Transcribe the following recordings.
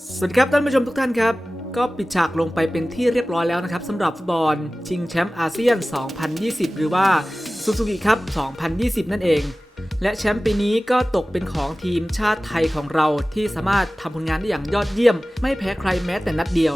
สวัสดีครับท่านผู้ชมทุกท่านครับ ก็ปิดฉากลงไปเป็นที่เรียบร้อยแล้วนะครับสำหรับฟุตบอล ชิงแชมป์อาเซียน 2020 หรือว่าซูซูกิครับ 2020 นั่นเอง และแชมป์ปีนี้ก็ตกเป็นของทีมชาติไทยของเราที่สามารถทำผลงานได้อย่างยอดเยี่ยม ไม่แพ้ใครแม้แต่นัดเดียว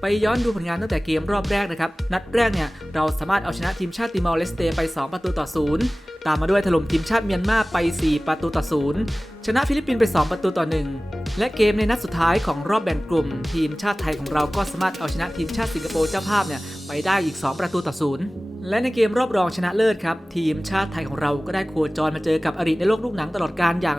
ไปย้อนดูผลงานตั้งแต่เกมรอบแรกนะครับ นัดแรกเนี่ยเราสามารถเอาชนะทีมชาติติมอร์เลสเตไป 2 ประตูต่อ 0 ตามมาด้วยถล่มทีมชาติเมียนมาไป 4 ประตูต่อ0ชนะฟิลิปปินส์ไป 2 ประตูต่อ 1 และเกมในนัดสุดท้ายของรอบแบ่งกลุ่ม ทีมชาติไทยของเราก็สามารถเอาชนะทีมชาติสิงคโปร์เจ้าภาพเนี่ยไปได้อีก 2 ประตูต่อ0และในเกมรอบรองชนะเลิศครับ ทีมชาติไทยของเราก็ได้โคจรมาเจอกับอริในโลกลูกหนังตลอดการอย่าง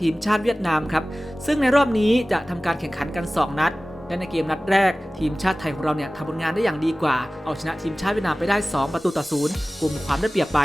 ทีมชาติเวียดนามครับ ซึ่งในรอบนี้จะทำการแข่งขันกัน 2 นัดและในเกมนัดแรก ทีมชาติไทยของเราเนี่ยทำผลงานได้อย่างดีกว่า เอาชนะทีมชาติเวียดนามไปได้ 2 ประตูต่อศูนย์กลุ่มความได้เปรียบไป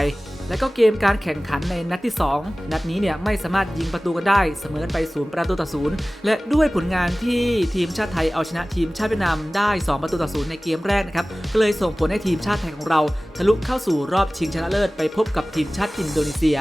และก็เกมการแข่งขันในนัดที่ 2 นัดนี้เนี่ยไม่สามารถยิงประตูกันได้เสมอกันไป0ประตูต่อศูนย์และด้วยผลงานที่ทีมชาติไทยเอาชนะทีมชาติเวียดนามได้ 2 ประตูต่อศูนย์ในเกมแรกนะครับก็เลยส่งผลให้ทีมชาติไทยของเรา ทะลุเข้าสู่รอบชิงชนะเลิศไปพบกับทีมชาติอินโดนีเซีย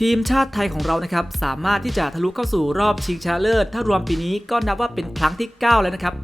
ทีมชาติไทยของเรานะครับสามารถที่จะทะลุเข้าสู่รอบชิงชนะเลิศ ถ้ารวมปีนี้ก็นับว่าเป็นครั้งที่ 9 แล้วนะครับ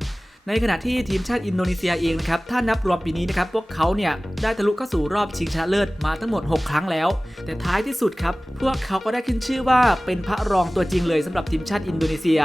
ในขณะที่ทีมชาติอินโดนีเซียเองนะครับ ถ้านับรวมปีนี้นะครับ พวกเขาเนี่ยได้ทะลุเข้าสู่รอบชิงชนะเลิศมาทั้งหมด 6 ครั้งแล้ว แต่ท้ายที่สุดครับ พวกเขาก็ได้ขึ้นชื่อว่าเป็นพระรองตัวจริงเลยสำหรับทีมชาติอินโดนีเซีย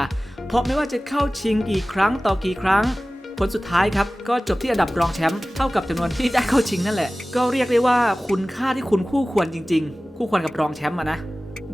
เพราะไม่ว่าจะเข้าชิงกี่ครั้งต่อกี่ครั้งผลสุดท้ายครับก็จบที่อันดับรองแชมป์เท่ากับจำนวนที่ได้เข้าชิงนั่นแหละ ก็เรียกได้ว่าคุณค่าที่คุณคู่ควรจริง ๆ คู่ควรกับรองแชมป์อะนะ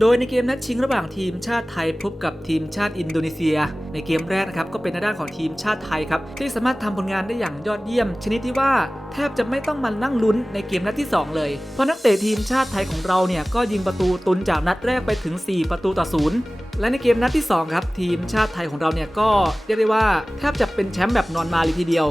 โดยในเกมนัดชิงระหว่างทีมชาติไทยพบกับทีมชาติอินโดนีเซีย ในเกมแรกนะครับก็เป็นในด้านของทีมชาติไทยครับที่สามารถทำผลงานได้อย่างยอดเยี่ยม ชนิดที่ว่าแทบจะไม่ต้องมานั่งลุ้นในเกมนัดที่ 2 เลย เพราะนักเตะทีมชาติไทยของเราเนี่ยก็ยิงประตูตุนจากนัดแรกไปถึง 4 ประตูต่อศูนย์และในเกมนัดที่ 2 ครับ ทีมชาติไทยของเราเนี่ยก็เรียกได้ว่าแทบจะเป็นแชมป์แบบนอนมาเลยทีเดียว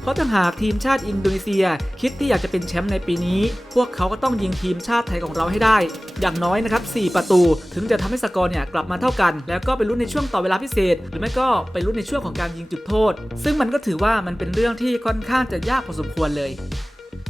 เพราะถ้าหากทีมชาติอินโดนีเซีย คิดที่อยากจะเป็นแชมป์ในปีนี้ พวกเขาก็ต้องยิงทีมชาติไทยของเราให้ได้ อย่างน้อยนะครับ 4 ประตู ถึงจะทำให้สกอร์เนี่ยกลับมาเท่ากัน แล้วก็ไปลุ้นในช่วงต่อเวลาพิเศษ หรือไม่ก็ไปลุ้นในช่วงของการยิงจุดโทษ ซึ่งมันก็ถือว่ามันเป็นเรื่องที่ค่อนข้างจะยากพอสมควรเลย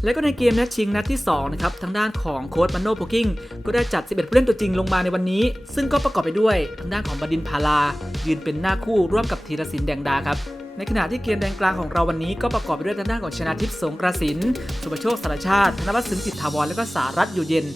และก็ในเกมนัดชิงนัดที่2นะครับทางด้านของโค้ชมันโนโพกิ้งก็ได้จัด 11 ผู้เล่นตัวจริงลงมาในวันนี้ ซึ่งก็ประกอบไปด้วยทางด้านของบดินพาลา ยืนเป็นหน้าคู่ร่วมกับธีรศิลป์แดงดาครับ ในขณะที่เกมแดนกลางของเราวันนี้ก็ประกอบไปด้วยทางด้านของชนะทิพย์สงกระสิน สุปโชคสารชาติ ธนวัฒน์สินจิตถาวร และก็สารัตอยู่เย็น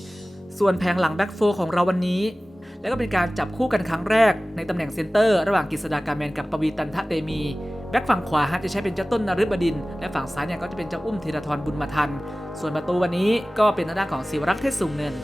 ส่วนแผงหลังแบ็กโฟของเราวันนี้ และก็เป็นการจับคู่กันครั้งแรกในตำแหน่งเซนเตอร์ ระหว่างกฤษดากาแมนกับปวีตันทะเตมีแบ็กฝั่งขวาฮะจะใช้เป็นเจ้าต้นนฤบดิน และฝั่งซ้ายเนี่ยก็จะเป็นเจ้าอุ้มธีรทรบุญมาทัน ส่วนประตูวันนี้ก็เป็นทางด้านของศิวรักษ์เทศสูงเนิน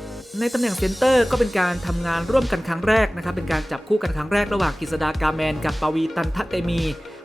ในตำแหน่งเซนเตอร์ก็เป็นการทำงานร่วมกันครั้งแรกนะครับเป็นการจับคู่กันครั้งแรกระหว่างกฤษดากาแมน กับปวีตันทะเตมี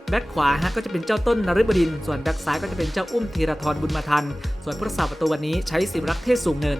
แบ็กขวาฮะก็จะเป็นเจ้าต้นนฤบดิน ส่วนแบ็กซ้ายก็จะเป็นเจ้าอุ้มธีรทรบุญมาทัน ส่วนผู้รักษาประตูวันนี้ใช้ศิวรักเทศสูงเนิน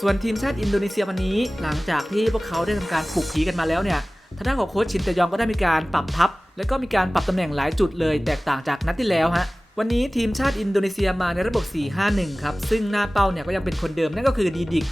ส่วนทีมชาติอินโดนีเซียวันนี้ หลังจากที่พวกเขาได้ทำการผูกผีกันมาแล้วเนี่ยทางด้านของโค้ชชินเตยองก็ได้มีการปรับทัพ และก็มีการปรับตำแหน่งหลายจุดเลยแตกต่างจากนัดที่แล้วฮะวันนี้ทีมชาติอินโดนีเซียมาในระบบ 4-5-1 ครับ ซึ่งหน้าเป้าเนี่ยก็ยังเป็นคนเดิมนั่นก็คือดีดิก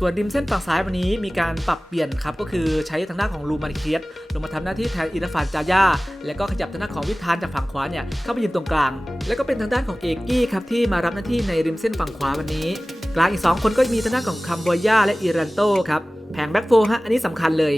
ส่วนริมเส้นฝั่งซ้ายวันนี้มีการปรับเปลี่ยนครับก็คือใช้ทางด้านของลูมานิเคียสลงมาทำหน้าที่แทนอิราฟานจาย่าและก็ขยับทางด้านของวิธานจากฝั่งขวาเนี่ยเข้าไปยืนตรงกลาง แล้วก็เป็นทางด้านของเอกกี้ครับที่มารับหน้าที่ในริมเส้นฝั่งขวาวันนี้ กลางอีก 2 คนก็มีทางด้านของคัมบอย่าและอิรันโตครับแผงแบ็กโฟฮะอันนี้สำคัญเลย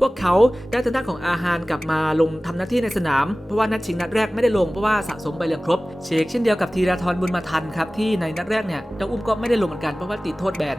พวกเขาได้ทางด้านของอาหารกลับมาลงทำหน้าที่ในสนาม เพราะว่านัดชิงนัดแรกไม่ได้ลงเพราะว่าสะสมใบเหลืองครบ เชกเช่นเดียวกับธีราธรบุญมาทันครับที่ในนัดแรกเนี่ยเจ้าอุ้มก็ไม่ได้ลงเหมือนกันเพราะว่าติดโทษแบน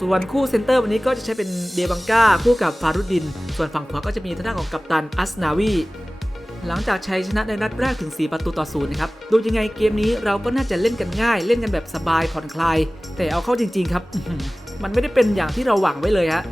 ส่วนคู่เซนเตอร์วันนี้ก็จะใช้เป็นเดบังกาคู่กับฟารุดดิน ส่วนฝั่งขวาก็จะมีทางด้านของกัปตันอัสนาวีหลังจากชัยชนะในนัดแรกถึง 4 ประตูต่อศูนย์นะครับ ดูยังไงเกมนี้เราก็น่าจะเล่นกันง่าย เล่นกันแบบสบายผ่อนคลาย แต่เอาเข้าจริง ๆ ครับ มันไม่ได้เป็นอย่างที่เราหวังไว้เลยฮะ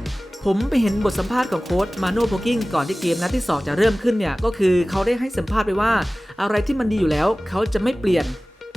ผมไปเห็นบทสัมภาษณ์ของโค้ชมาโน่โพกิ้งก่อนที่เกมนัดที่ 2 จะเริ่มขึ้นเนี่ย ก็คือเขาได้ให้สัมภาษณ์ไปว่า อะไรที่มันดีอยู่แล้วเขาจะไม่เปลี่ยน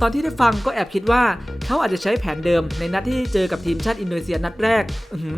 ตอนที่ได้ฟังก็แอบคิดว่าเขาอาจจะใช้แผนเดิมในนัดที่เจอกับทีมชาติอินโดนีเซียนัดแรก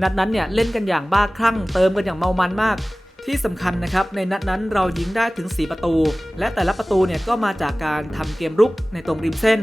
นัดนั้นเนี่ยเล่นกันอย่างบ้าคลั่งเติมกันอย่างเมามันมากที่สำคัญนะครับในนัดนั้นเรายิงได้ถึง 4 ประตู และแต่ละประตูเนี่ยก็มาจากการทำเกมรุกในตรงริมเส้น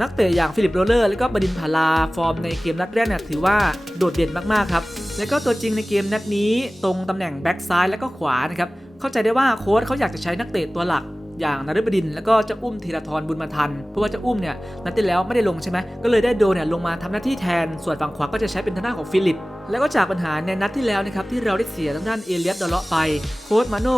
นักเตะอย่างฟิลิปโรเลอร์และก็บดินพาลาฟอร์มในเกมนัดแรกเนี่ยถือว่าโดดเด่นมากๆครับ และก็ตัวจริงในเกมนัดนี้ตรงตำแหน่งแบ็กซ้ายและก็ขวานะครับเข้าใจได้ว่าโค้ชเขาอยากจะใช้นักเตะตัวหลัก อย่างนฤบดินทร์แล้วก็เจ้าอุ้มธีรทรบุญมาทัน เพราะว่าเจ้าอุ้มเนี่ยนัดที่แล้วไม่ได้ลงใช่ไหมก็เลยได้โดเนี่ยลงมาทำหน้าที่แทน ส่วนฝั่งขวาก็จะใช้เป็นทางด้านของฟิลิปแล้วก็จากปัญหาในนัดที่แล้วนะครับที่เราได้เสียทางด้านเอเลียสดอลเลาะไปโค้ชมาโน่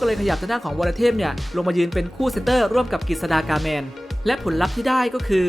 ก็เลยขยับทางด้านของวอรเทพเนี่ยลงมายืนเป็นคู่เซนเตอร์ร่วมกับกฤษดากาแมนและผลลัพธ์ที่ได้ก็คือ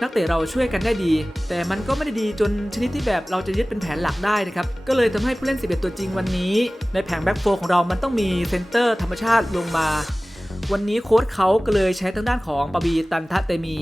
นักเตะเราช่วยกันได้ดี แต่มันก็ไม่ได้ดีจนชนิดที่แบบเราจะยึดเป็นแผนหลักได้นะครับ ก็เลยทำให้ผู้เล่น 11 ตัวจริงวันนี้ ในแผงแบ็กโฟของเรามันต้องมีเซนเตอร์ธรรมชาติลงมา วันนี้โค้ดเขาก็เลยใช้ทางด้านของปบีตันทะเตมี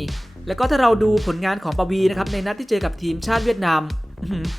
แล้วก็ถ้าเราดูผลงานของปบีนะครับในนัดที่เจอกับทีมชาติเวียดนาม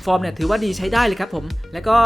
ฟอร์มเนี่ยถือว่าดีใช้ได้เลยครับผม แล้วก็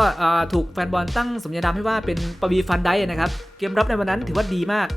ถูกแฟนบอลตั้งสมญานามให้ว่าเป็นปบีฟันได้นะครับ เกมรับในวันนั้นถือว่าดีมาก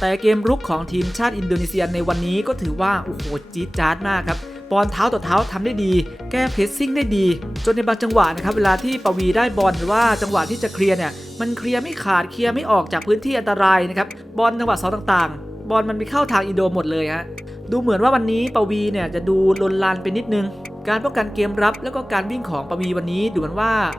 แต่เกมรุกของทีมชาติอินโดนีเซียในวันนี้ก็ถือว่า โอ้โหจี๊ดจ๊าดมากครับ บอลเท้าต่อเท้าทำได้ดี แก้เพรสซิ่งได้ดี จนในบางจังหวะนะครับเวลาที่ปวีได้บอลหรือว่าจังหวะที่จะเคลียร์เนี่ยมันเคลียร์ไม่ขาดเคลียร์ไม่ออกจากพื้นที่อันตรายนะครับบอลจังหวะเสาต่างๆ บอลมันไปเข้าทางอินโดหมดเลยฮะดูเหมือนว่าวันนี้ปวีเนี่ยจะดูลนลานไปนิดนึง การป้องกันเกมรับแล้วก็การวิ่งของปวีวันนี้ดูเหมือนว่า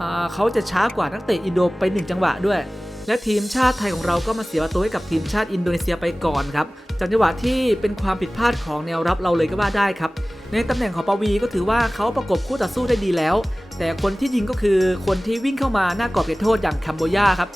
อ่าเขาจะช้ากว่านักเตะอินโดไปหนึ่งจังหวะด้วยและทีมชาติไทยของเราก็มาเสียประตูให้กับทีมชาติอินโดนีเซียไปก่อนครับจากจังหวะที่เป็นความผิดพลาดของแนวรับเราเลยก็ว่าได้ครับ ในตำแหน่งของปวีก็ถือว่าเขาประกบคู่ต่อสู้ได้ดีแล้ว แต่คนที่ยิงก็คือคนที่วิ่งเข้ามาหน้ากรอบเขตโทษอย่างคัมโบยาครับ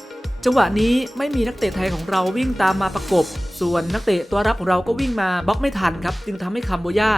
จังหวะนี้ไม่มีนักเตะไทยของเราวิ่งตามมาประกบ ส่วนนักเตะตัวรับของเราก็วิ่งมาบล็อกไม่ทันครับ จึงทำให้คัมโบยา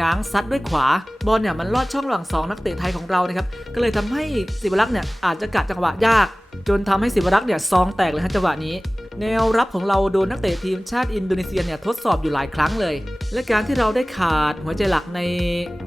ง้างซัดด้วยขวา บอลเนี่ยมันลอดช่องหว่างสองนักเตะไทยของเรานะครับ ก็เลยทำให้ศิวรักษ์เนี่ยอาจจะกะจังหวะยาก จนทำให้ศิวรักษ์เนี่ยซองแตกเลยฮะจังหวะนี้ แนวรับของเราโดนนักเตะทีมชาติอินโดนีเซียเนี่ยทดสอบอยู่หลายครั้งเลย และการที่เราได้ขาดหัวใจหลักใน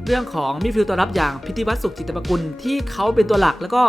เรื่องของมิดฟิลด์ตัวรับอย่างพิธีวัตรสุขจิตปกุลที่เขาเป็นตัวหลัก แล้วก็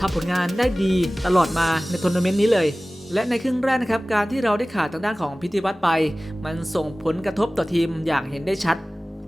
ทำผลงานได้ดีตลอดมาในทัวร์นาเมนต์นี้เลยและในครึ่งแรกนะครับ การที่เราได้ขาดทางด้านของพิธีวัตรไป มันส่งผลกระทบต่อทีมอย่างเห็นได้ชัด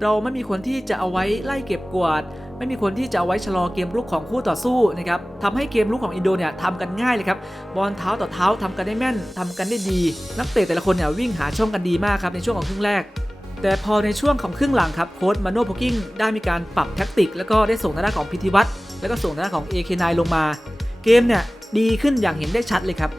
เราไม่มีคนที่จะเอาไว้ไล่เก็บกวาด ไม่มีคนที่จะเอาไว้ชะลอเกมลุกของคู่ต่อสู้นะครับทำให้เกมลุกของอินโดเนี่ยทำกันง่ายเลยครับบอลเท้าต่อเท้าทำกันได้แม่นทำกันได้ดี นักเตะแต่ละคนเนี่ยวิ่งหาช่องกันดีมากครับในช่วงของครึ่งแรก แต่พอในช่วงของครึ่งหลังครับโค้ชมาโนโพกิ้งได้มีการปรับแท็กติก แล้วก็ได้ส่งทางด้านของพิธีวัตรแล้วก็ส่งทางด้านของ AK9 ลงมา เกมเนี่ยดีขึ้นอย่างเห็นได้ชัดเลยครับ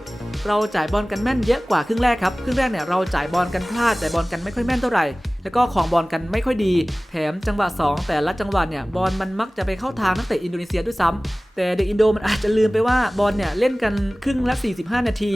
เราจ่ายบอลกันแม่นเยอะกว่าครึ่งแรกครับ ครึ่งแรกเนี่ยเราจ่ายบอลกันพลาด จ่ายบอลกันไม่ค่อยแม่นเท่าไหร่ แล้วก็ของบอลกันไม่ค่อยดี แถมจังหวะ 2 แต่ละจังหวะเนี่ยบอลมันมักจะไปเข้าทางนักเตะอินโดนีเซียด้วยซ้ำแต่เด็กอินโดมันอาจจะลืมไปว่าบอลเนี่ยเล่นกันครึ่งละ 45 นาที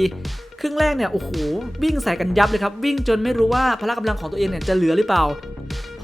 ครึ่งแรกเนี่ยโอ้โหวิ่งใส่กันยับเลยครับวิ่งจนไม่รู้ว่าพละกำลังของตัวเองเนี่ยจะเหลือหรือเปล่า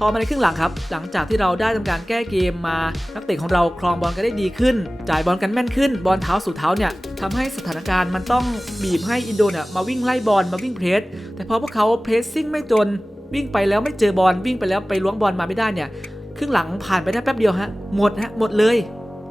พอมาในครึ่งหลังครับ หลังจากที่เราได้ทำการแก้เกมมา นักเตะของเราครองบอลกันได้ดีขึ้น จ่ายบอลกันแม่นขึ้น บอลเท้าสู่เท้าเนี่ยทำให้สถานการณ์มันต้องบีบให้อินโดเนี่ยมาวิ่งไล่บอลมาวิ่งเพรส แต่พอพวกเขาเพรสซิ่งไม่จน วิ่งไปแล้วไม่เจอบอลวิ่งไปแล้วไปล้วงบอลมาไม่ได้เนี่ยครึ่งหลังผ่านไปได้แป๊บเดียวฮะหมดฮะหมดเลย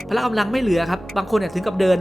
พละกำลังไม่เหลือครับบางคนเนี่ยถึงกับเดิน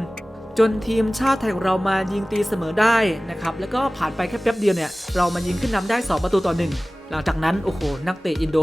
จนทีมชาติไทยของเรามายิงตีเสมอได้นะครับแล้วก็ผ่านไปแค่แป๊บเดียวเนี่ยเรามายิงขึ้นนำได้ 2 ประตูต่อหนึ่ง หลังจากนั้นโอ้โหนักเตะอินโด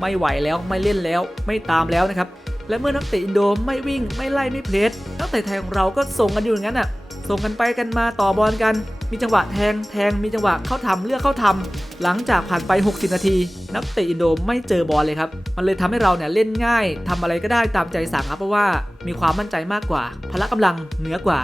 ไม่ไหวแล้วไม่เล่นแล้วไม่ตามแล้วนะครับและเมื่อนักเตะอินโดไม่วิ่งไม่ไล่ไม่เพลสนักเตะไทยของเราก็ส่งกันอยู่อย่างนั้นอะส่งกันไปกันมาต่อบอลกัน มีจังหวะแทงแทงมีจังหวะเข้าทำเลือกเข้าทำหลังจากผ่านไป 60 นาที นักเตะอินโดไม่เจอบอลเลยครับ มันเลยทำให้เราเนี่ยเล่นง่ายทำอะไรก็ได้ตามใจสั่งครับเพราะว่ามีความมั่นใจมากกว่า พละกำลังเหนือกว่า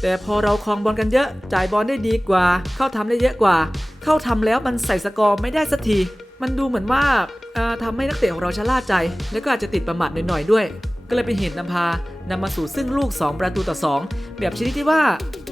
แต่พอเราครองบอลกันเยอะ จ่ายบอลได้ดีกว่า เข้าทำได้เยอะกว่า เข้าทำแล้วมันใส่สกอร์ไม่ได้สักทีมันดูเหมือนว่าทำให้นักเตะของเราชะล่าใจ แล้วก็อาจจะติดประมาทหน่อยๆด้วย ก็เลยเป็นเหตุนำพานำมาสู่ซึ่งลูก 2 ประตูต่อ 2 แบบชนิดที่ว่า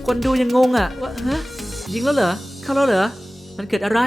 คนดูยังงงอะว่าฮะยิงแล้วเหรอเข้าแล้วเหรอมันเกิดอะไร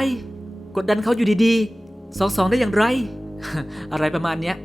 กดดันเขาอยู่ดีๆ2-2ได้อย่างไร อะไรประมาณเนี้ย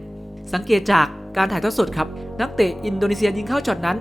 สังเกตจากการถ่ายทอดสดครับนักเตะอินโดนีเซียยิงเข้าช็อตนั้น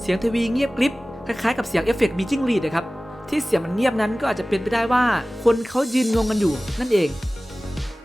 เสียงทีวีเงียบกริบคล้ายๆกับเสียงเอฟเฟกต์บีจิ้งรีดนะครับ ที่เสียงมันเงียบนั้นก็อาจจะเป็นไปได้ว่า คนเขายืนงงกันอยู่นั่นเอง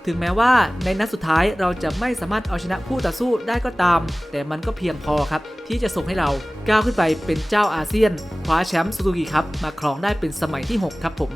ถึงแม้ว่าในนัดสุดท้ายเราจะไม่สามารถเอาชนะผู้ต่อสู้ได้ก็ตาม แต่มันก็เพียงพอครับ ที่จะส่งให้เราก้าวขึ้นไปเป็นเจ้าอาเซียนคว้าแชมป์ซูซูกิครับมาครองได้เป็นสมัยที่ 6 ครับผม